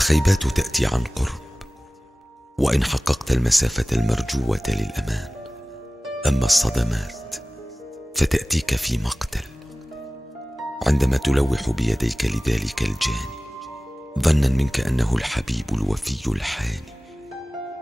الخيبات تأتي عن قرب وإن حققت المسافة المرجوة للأمان أما الصدمات فتأتيك في مقتل. عندما تلوح بيديك لذلك الجاني ظنا منك أنه الحبيب الوفي الحاني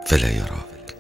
فلا يراك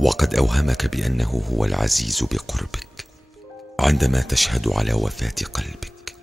وقد أوهمك بأنه هو العزيز بقربك عندما تشهد على وفاة قلبك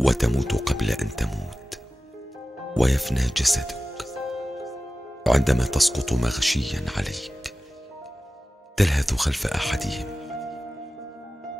وتموت قبل أن تموت. ويفنى جسدك عندما تسقط مغشيا عليك. تلهث خلف أحدهم.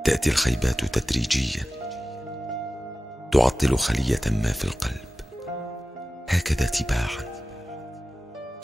تأتي الخيبات تدريجيا. تعطل خلية ما في القلب. هكذا تباعا.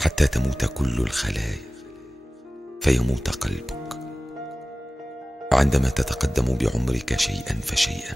حتى تموت كل الخلايا. فيموت قلبك. عندما تتقدم بعمرك شيئا فشيئا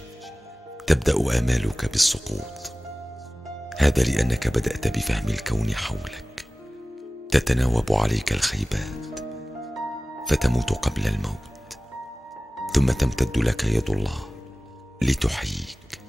تبدأ آمالك بالسقوط. هذا لأنك بدأت بفهم الكون حولك. تتناوب عليك الخيبات. فتموت قبل الموت. ثم تمتد لك يد الله لتحييك.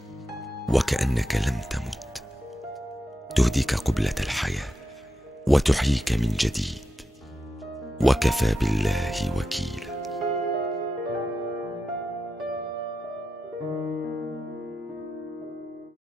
وكأنك لم تمت. تهديك قبلة الحياة. وتحييك من جديد. وكفى بالله وكيلا.